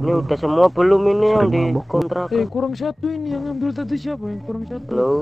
Ini udah semua belum ini yang di kontrak? Eh kurang satu ini yang ambil tadi siapa yang kurang satu? Halo,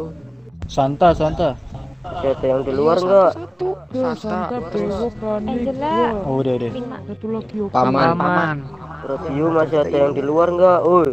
Santa, Santa. ada yang di luar enggak? Satu. Bewok panik. Angela. Oh, udah, udah. Satu lagi. Paman, paman. Review masih ada yang di luar enggak? Oi,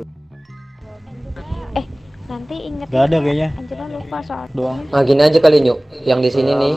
eh nanti inget Gak ada kayaknya. Angela lupa soal Doang. Nah gini aja kali nyuk, yang di sini nih.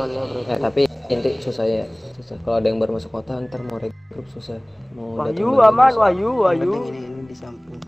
Ya, tapi inti susah ya. Susah. Kalau ada yang baru masuk kota ntar mau regroup susah. Mau datang Wahyu aman. Wahyu, Wahyu. ini ini di samping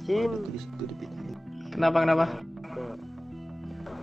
Kenapa kenapa?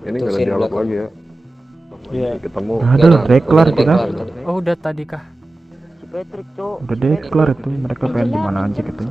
Ini Tuh, gak ada dialog belakang. lagi ya. Iya. Ketemu. Ada Udah, deklar kita. Oh udah tadi kah? Si Patrick, Cok. Udah deklar itu mereka pengen di mana aja gitu.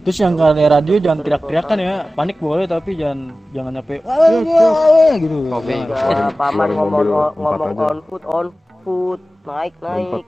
Terus yang kali radio jangan teriak-teriakan ya. Panik boleh tapi jangan jangan sampai wah, gitu. Kopi. Jangan. Ya, paman ngomong ngomong aja. on foot, on foot, naik naik.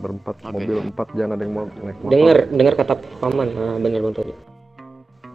Berempat Oke. mobil empat jangan ada yang mau naik motor. Dengar, dengar kata paman. Nah, bener betul.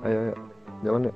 Ayo ayo. Jalan ya.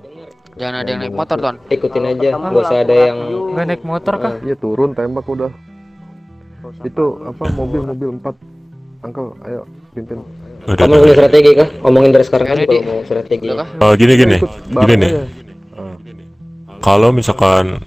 Jangan ada yang naik motor, Ton. Ikutin aja, gak usah ada yang review. Gak naik motor kah? Ah, Iya turun tembak udah. Nggak Itu apa mobil mobil empat. Angkel, ayo pimpin. Udah, Kamu punya strategi kah? Omongin dari sekarang aja udah, kalau mau strategi. Udah? Eh, gini gini, gini nih. Ah. Kalau misalkan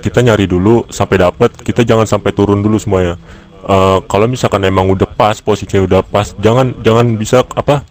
kita nyari dulu sampai dapat, kita jangan sampai turun dulu semuanya. Eh, kalau misalkan emang udah pas posisinya udah pas, jangan jangan bisa apa?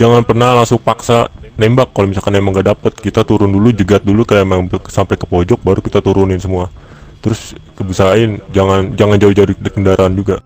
Jangan pernah langsung paksa nembak. Kalau misalkan emang gak dapet, kita turun dulu, jegat dulu kayak emang sampai ke pojok, baru kita turunin semua. Terus kebisain, jangan jangan jauh-jauh dari kendaraan juga.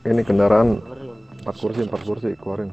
Ini kendaraan empat kursi empat kursi keluarin.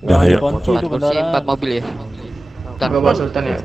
Bahaya. dikunci Empat itu kursi, kendaraan. empat mobil ya. Tan. gua bawa sultan ya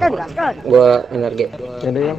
Gua energi. Ini yang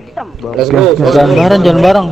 Let's go. Jangan bareng, jangan bareng.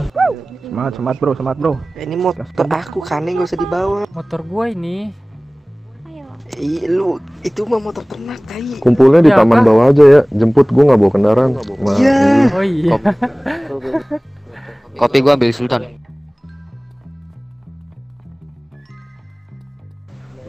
Semangat, semangat bro, semangat bro. Ini motor aku kan gak usah dibawa Motor gua ini. ayo Ih, lu itu mah motor ternak tai kumpulnya di Ya, taman bawah aja ya. Jemput gua nggak bawa kendaraan. Nah, Iya. Oh iya. Kopi gua ambil Sultan.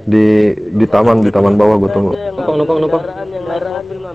Di di taman di taman bawah gua tunggu. Numpang, numpang, numpang.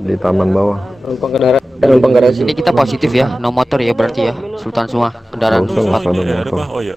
Di taman bawah. Numpang kendaraan, numpang garasi. Ini kita positif ya, no motor ya berarti ya. Sultan semua kendaraan Nggak usah, usah ada motor. oh ya.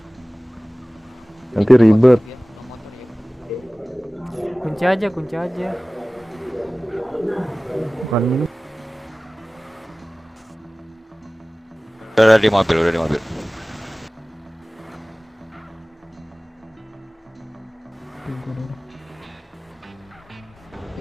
Nanti ribet. Kunci aja, kunci aja. Bukan minum. Udah di mobil, udah di mobil.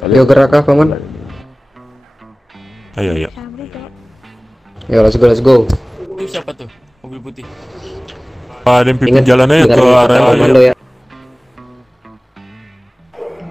Ayo gerak kah paman? Ayo ayo. Yo let's go let's go. Itu siapa tuh? Mobil putih. Ada yang pimpin jalannya ke area komando ya.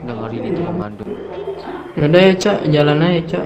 Dengerin itu komando. Udah ya cak, jalan aja cak.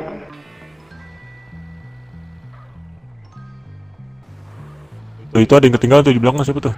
Tuh, itu ada yang ketinggalan tuh di belakang siapa tuh?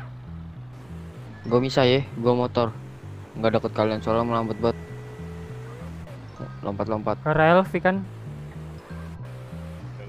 Gua bisa ya, gua motor. Nggak deket kalian soalnya melambat banget. Lompat-lompat. Karena Elvi kan.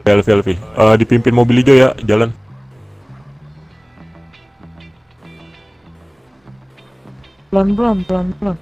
Elvi Elvi. Eh, dipimpin mobil hijau ya, jalan. Pelan-pelan, pelan-pelan.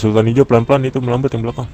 Sultan hijau pelan-pelan itu melambat yang belakang.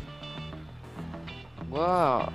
Gua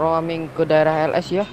roaming ke daerah LS ya.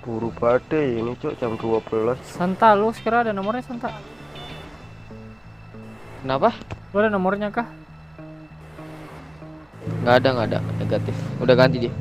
Buru badai ini cok jam 12 Santa, lu sekarang ada nomornya Santa? Kenapa? Lu ada nomornya kah? Nggak ada, nggak ada. Negatif. Udah ganti dia.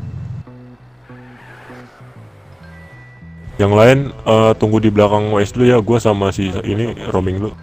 Yang lain eh, tunggu di belakang WS dulu ya, gua sama si ini roaming dulu.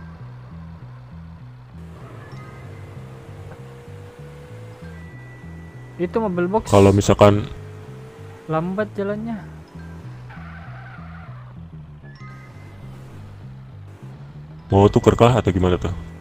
Itu mobil box. Kalau misalkan lambat jalannya. mau tuker kah atau gimana tuh?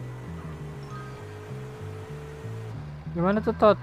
Gimana tuh Tot?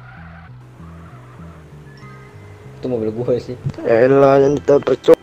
Itu mobil gue sih. Elah yang ditabrak cok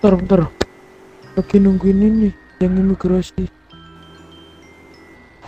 Bentar, bentar. Lagi nungguin ini yang imigrasi.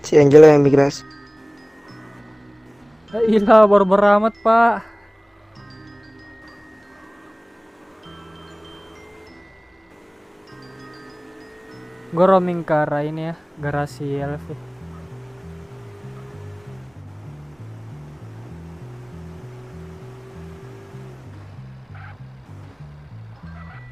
Si Angela yang migrasi Ya ilah, baru beramat pak. Gue roaming ke arah ini ya, garasi LV.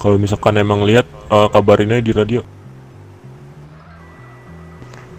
Kalau misalkan emang lihat eh, kabarin aja di radio.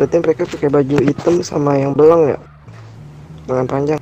Berarti mereka pakai baju hitam sama yang belang ya? Lengan panjang.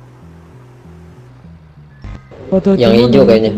Foto Yang hijau kayaknya.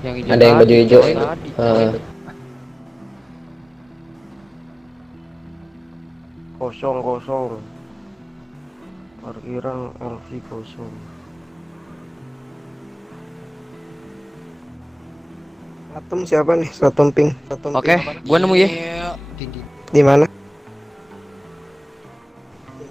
Yang hijau Ada yang baju hijau. Eh, Kosong kosong. Parkiran LV kosong. Atom siapa nih? Atom pink. Atom Oke, pink. gua nemu ya. Di mana?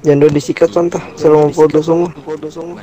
Jando disikat contoh, suruh foto semua.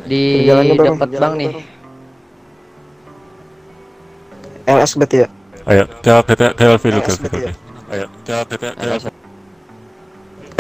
Di dekat bang nih. LS berarti ya? Ayo, kita kita ke LV dulu, ke ke berarti ya? Ayo, kita kita ke.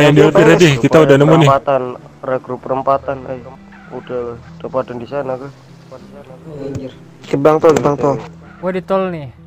Yang di LV ready, kita udah nemu nih. Perempatan, regroup perempatan, ayo. Udah, udah pada di sana kan? Ke Bang Tol, ke Bang Tol. Gua di tol nih.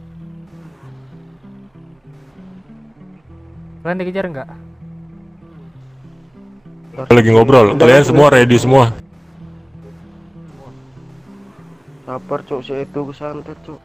Kalian dikejar nggak? Kita lagi ngobrol. Kalian semua ready semua. Sabar cuk, si itu kesantet cuk.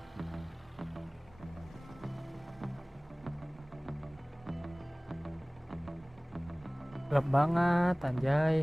Gelap banget, anjay.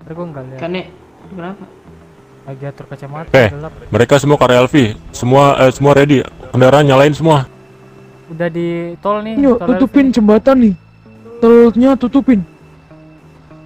Ntar gua nggak lihat. Kan nih, kenapa? Lagi atur kacamata Eh, gelap. mereka semua ke area LV. Semua eh, semua ready. Kendaraan nyalain semua. Udah di tol nih. Yuk, tol tutupin jembatan nih. Tolnya tutupin.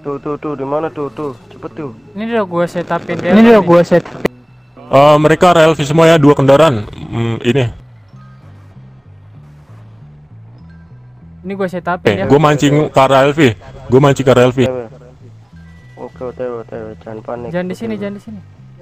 Tuh tuh tuh di mana tuh tuh cepet tuh. LV. Ini udah gua setupin deh. Ini udah gua set. Eh, mereka area LV semua ya, dua kendaraan. Hmm, ini. Ini gua setupin Eh, ya. gue mancing ke area LV. Gue mancing ke area LV. Oke tewe tewe jangan panik. Jangan di sini, jangan di sini.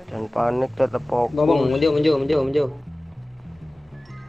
Jangan panik tetap fokus. ngomong menjauh, menjauh, menjauh, menjauh.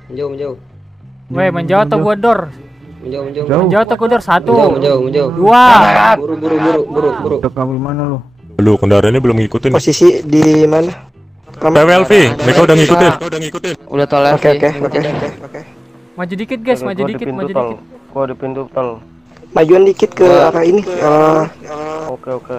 Menjauh, menjauh. Weh, menjauh atau gua dor? Menjauh, menjauh. Jauh. Menjauh atau gua dor? Satu. Menjauh, menjauh, menjauh. Dua. Buru, buru, buru, buru, buru. Udah kamu mana lo? Lu kendaraannya belum ngikutin. Posisi di mana? PWLV, mereka udah ngikutin. Udah tol LV. Oke oke oke oke oke. Maju dikit guys, Oke, maju dikit, pintu maju tol. dikit. Gua di pintu tol. Majuan dikit ke arah ini. Oke oke.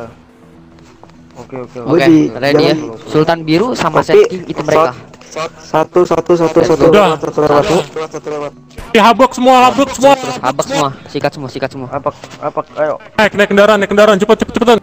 Oke oke. Oke, di ready ya. Sultan biru sama Setki itu mereka. Satu satu satu satu Udah. satu lewat. Dihabok semua, habok semua. Habak semua, sikat semua, sikat semua. Apa apa ayo. Naik, naik kendaraan, naik kendaraan, cepet, cepet, cepetan.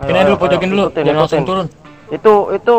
ayo, Ini dulu, pojokin dulu. Jangan langsung turun. Itu itu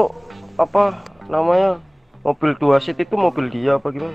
apa namanya? Mobil dua seat itu mobil dia apa gimana?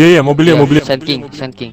Iya, iya, mobilnya, mobilnya. Sand King, Sand King.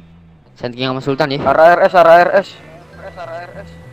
Sand King sama Sultan ya. Arah RS arah RS.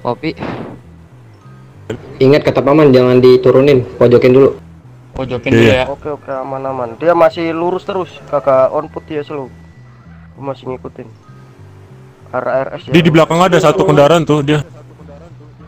Kopi. Ingat kata paman jangan diturunin, pojokin dulu. Pojokin Iya, iya. ya. Oke oke aman aman. Dia masih lurus terus, kagak on put dia selalu. Gua masih ngikutin. Arah RS ya. Di di belakang ada satu kendaraan tuh dia.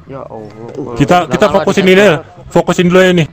Ya Allah. Kita kita fokusin ini ya. Fokusin dulu ya ini.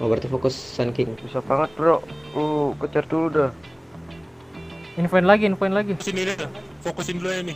Oh berarti fokus Sun King. Bisa banget bro. Lu kejar dulu dah. Infoin lagi, infoin lagi. Fokusin ini ya. Fokusin dulu ya ini.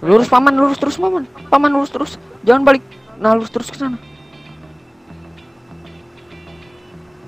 Lurus paman, lurus terus paman. Paman lurus terus. Jangan balik. Nah, lurus terus ke sana.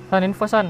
San info San.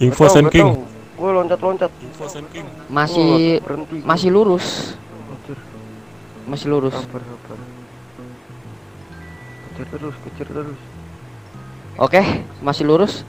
Info Sun King. Gue loncat loncat. Info Sun King. Masih berhenti. masih lurus. Masih lurus. Sabar sabar. Kejar terus kejar terus. Oke, masih lurus.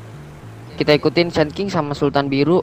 Kita ikutin Sand King sama Sultan Biru.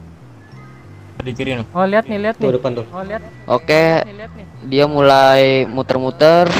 Di kiri nih. Oh, lihat nih, lihat Tuh nih. depan tuh. Oh, lihat. Oke, Nih, lihat nih. dia mulai muter-muter.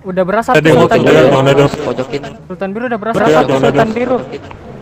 Udah berasa Ada yang Sultan biru. Pojokin. Sultan biru udah berasa tuh, Sultan biru.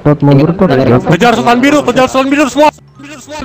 Tot. Dengar. ya. Kejar Sultan Biru, kejar Sultan Biru semua.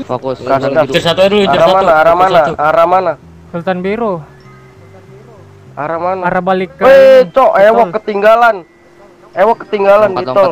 Fokus. Kejar satu aja dulu, kejar Arah satu. mana? Arah mana? Arah mana? Sultan biru. Arah mana? Arah balik ke Weh, cok, ewok ketinggalan. Ewok ketinggalan di tol.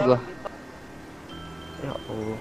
Ya Allah.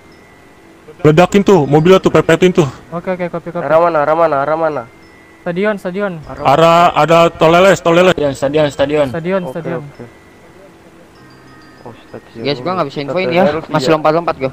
Ledakin tuh, mobilnya tuh pepetin tuh. Oke, oke, kopi, kopi. Arah mana? Arah mana? Arah mana? Stadion, stadion. Arah ada tol leles, tol leles. Stadion, stadion, stadion. Stadion, Oke, stadion. oke. Oh, stadion. Guys, gua nggak bisa infoin Stadion ya. LV Masih lompat-lompat gua.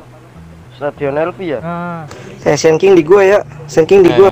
Stadion LV ya? Ah, Saya Sen King di gua ya. Sen King di gua.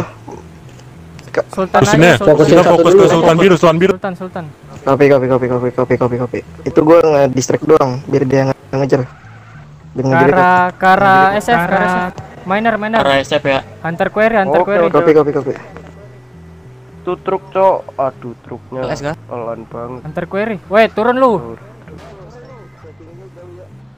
Sultan aja, Sultan. Fokusin kita fokus ke Sultan Biru, Sultan Biru. Sultan, Sultan. Kopi kopi kopi kopi kopi kopi kopi. Itu gua nge-distract doang biar dia nge- ngejar. Biar ngejar. arah, ke arah SF, ke arah SF. Miner, miner. Arah SF ya. Hunter query, hunter query. oke. Kopi kopi kopi. Itu truk, cok. Aduh, truknya. LS nggak? Pelan banget. Hunter query. Weh, turun lu.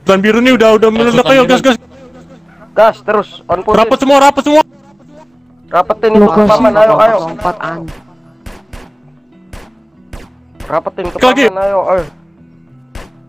Sultan biru nih udah udah meledak ayo gas gas. Gas terus on putih. Rapat semua, rapat semua. Rapetin itu ke paman ayo ayo. Empat an. Rapetin ke paman ayo ayo.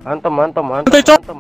Antem antem antem. Antem.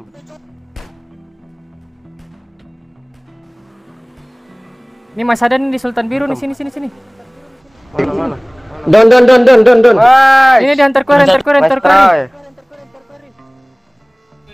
Ini Mas ada nih di Sultan Biru nih sini sini sini. Mana mana. Don don don don don don. Ini diantar keluar, antar keluar, antar Nice keluar.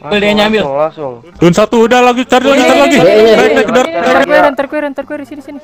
try. Dia nyambil. Langsung. Don satu udah lagi cari lagi cari lagi. Naik naik dar. Antar keluar, antar keluar, antar keluar sini sini.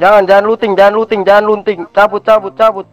Jangan jangan looting, jangan looting, jangan looting. Cabut cabut cabut.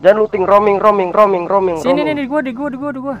Jangan looting, roaming roaming roaming roaming. Sini nih di gua, di gua, di gua, di gua.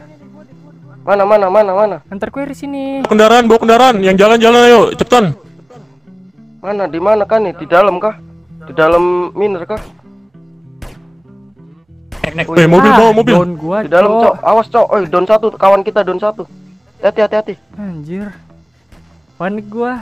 Mana mana mana mana. Antar keluar di sini. Kendaraan bawa kendaraan yang jalan-jalan ayo cepetan. Mana di mana kan nih? Di dalam kah? Di dalam miner kah? Eh mobil Ah, bawa mobil. Don gua, Di dalam Cok. cok. Awas cok. Oh don satu kawan kita don satu. Hati hati hati. Anjir. Panik gua.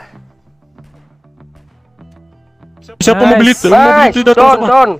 Siapa Nice. mobil itu? Mobil itu datang Don semua. don.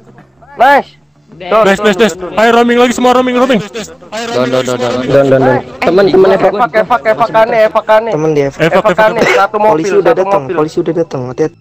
Nice. Don. Nice nice nice. Ayo roaming lagi semua roaming roaming. Don don don don. Don don don. Teman teman Evak evak evakane evakane. Temen dia Evak evak. Evakane satu mobil polisi udah datang mobil. polisi udah datang hati-hati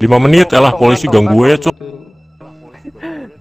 5 menit elah polisi ganggu gue ya, Cok.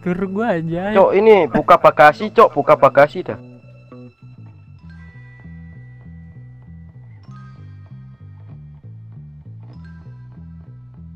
Tur gua aja. Cok ini buka bagasi cok buka bagasi dah.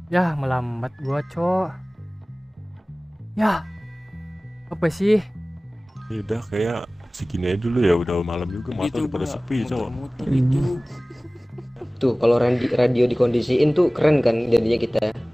Ya, melambat gua, Cok. Ya. Apa sih? Ya udah kayak segini aja dulu ya udah malam juga mata udah pada sepi, Cok. Tuh kalau radio, radio dikondisiin tuh keren kan jadinya kita.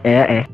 Eh eh.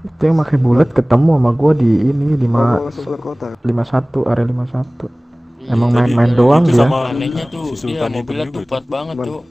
Itu yang pakai bulat ketemu sama gua di ini lima masuk keluar kota lima satu area lima satu. Emang Tadi main-main doang dia. sama Anehnya tuh si mobilnya tuh kuat banget Ban. tuh.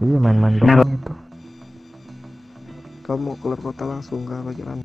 Iya main-main doang itu. kamu keluar kota langsung gak bagaimana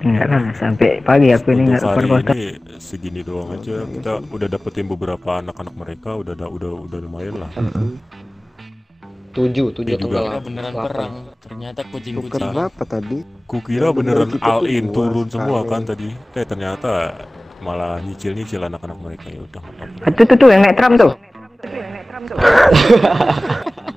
Enggak lah sampai pagi aku ini Untuk nggak keluar kota. ini segini doang aja kita udah dapetin beberapa anak-anak mereka udah da- udah udah lumayan lah. Tujuh tujuh. Kira beneran Delapan. perang. Ternyata bukan kucing-kucing. berapa tadi Kukira beneran all in turun semua kan tadi. Eh ternyata malah nyicil-nyicil anak-anak mereka ya udah. Itu tuh tuh yang naik tram tuh.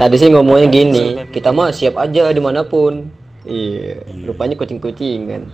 Tadi sih ngomongnya gini, kita mah siap aja di mana pun. Iya, rupanya kucing-kucingan.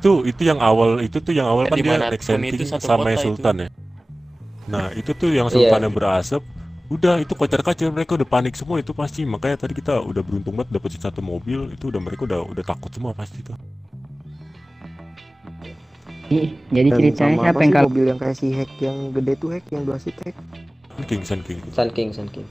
Tuh itu yang awal itu tuh yang awal kan dia itu satu sama itu. Sultan ya. Nah itu tuh yang Iya. Sultan yang berasap. Udah itu kocar-kacir mereka udah panik semua itu pasti makanya tadi kita udah beruntung banget dapet satu mobil itu udah mereka udah udah takut semua pasti tuh. Jadi Dan ceritanya sama siapa apa yang sih kalau mobil yang kayak si hack yang gede tuh hack yang dua seat hack Sun King Sun King. Sun King, Sun King.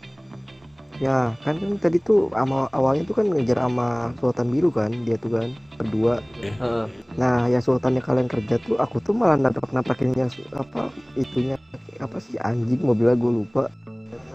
ya kan kan tadi tuh ama, awalnya tuh kan ngejar sama Sultan Biru kan dia tuh kan berdua Heeh. nah yang Sultan yang kalian kerja tuh aku tuh malah nabrak nabrakin yang su- apa itunya apa sih anjing mobilnya gue lupa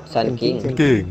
Sun King. Sun King.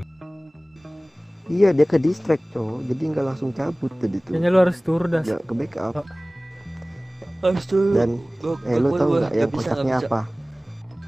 iya dia ke distract cowok jadi nggak langsung cabut tadi tuh Kayaknya lu harus tur dah. nggak ke backup. Habis itu dan eh lu tahu nggak yang kocaknya apa?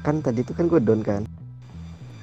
Kan tadi tuh kan gue down kan.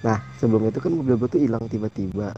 Nah sebelum itu kan mobil gue tuh hilang tiba-tiba.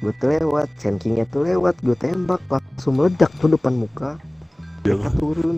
Gue tuh lewat Senkingnya tuh lewat gue tembak langsung meledak tuh depan muka. Ya. Mereka turun.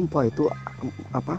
Sumpah itu apa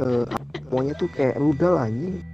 eh semuanya tuh kayak rudal anjing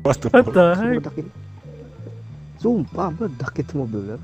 What the What heck? meledakin sumpah meledak itu mobilnya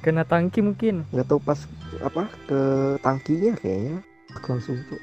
Kena tangki mungkin. nggak tahu pas apa ke tangkinya kayaknya aku langsung tuh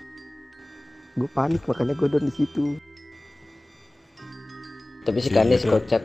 gue panik makanya gue down di situ Tapi si Kanis iya. kocak.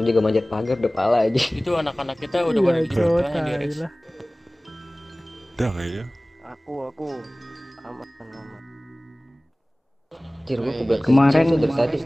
Juga manjat pagar udah pala aja. Itu anak-anak kita udah pada Iya, di Cok, yang di RX. lah. Udah kayaknya. Aku aku aman aman. Anjir gua kebelet Kemarin- dari tadi.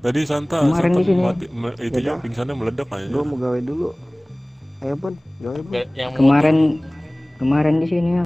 Tadi Santa Kemarin Santa di sini. mati, me, itunya Yaudah. pingsannya meledak gue kayaknya. mau gawe dulu ayo bon gawe bon Yang kemarin kemarin di sini ya.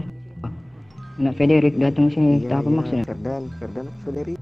Anak Federik datang sini, Iya, tak apa iya, maksudnya? Ferdan Ferdan saudari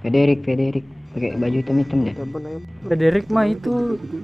Federik, Federik pakai baju hitam-hitam deh. ya bon ayo Frederick mah itu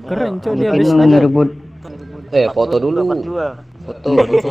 keren cok dia habis mau ngerebut Eh, foto dulu. Foto, Foto, foto.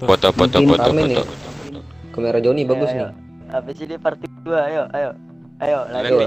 Foto, foto, foto, rame foto. Kamera Joni bagus nih. Habis ini party dua ayo ayo. Ayo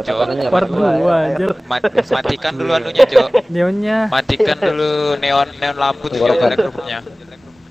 Cok. kanannya. part Dua, 2 ayo, anjir. Mat- matikan dulu anunya, Cok. Neonnya. Matikan dulu neon neon lampu tuh, Cok, Tenggorokan. backgroundnya.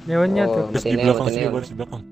Neonnya Oh, tuh. Terus di belakang sini baris di belakang.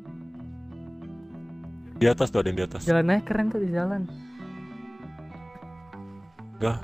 Di atas tuh ada yang di atas. Jalannya keren tuh di jalan. Enggak,